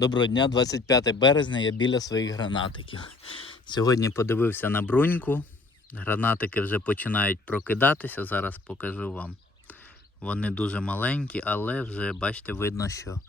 Доброго дня, 25 березня, я біля своїх гранатиків. Сьогодні подивився на бруньку. Гранатики вже починають прокидатися, зараз покажу вам. Вони дуже маленькі, але вже бачите, видно, що,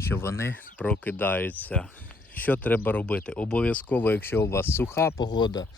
що вони прокидаються. Що треба робити? Обов'язково, якщо у вас суха погода,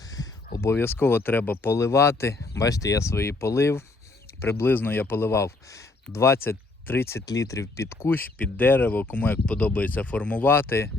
обов'язково треба поливати. Бачите, я свої полив. Приблизно я поливав 20 30 літрів під кущ, під дерево, кому як подобається формувати.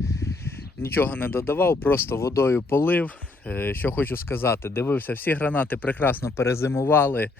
Нічого не додавав, просто водою полив. Е, Що хочу сказати, дивився, всі гранати прекрасно перезимували,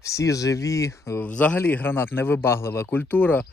всі живі. Е, Взагалі гранат невибаглива культура.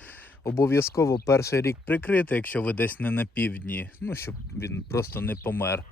Обов'язково перший рік прикрити, якщо ви десь не на півдні, ну щоб він просто не помер.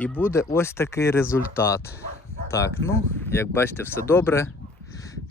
І буде ось такий результат. Так, ну, як бачите, все добре.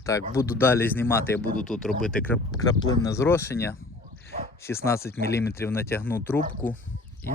Так, буду далі знімати, я буду тут робити крап- краплинне зрошення. 16 мм натягну трубку і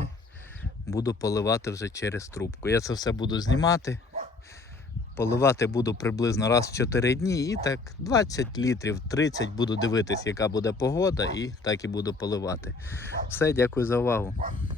буду поливати вже через трубку. Я це все буду знімати. Поливати буду приблизно раз в 4 дні і так 20 літрів, 30 буду дивитись, яка буде погода, і так і буду поливати. Все, дякую за увагу.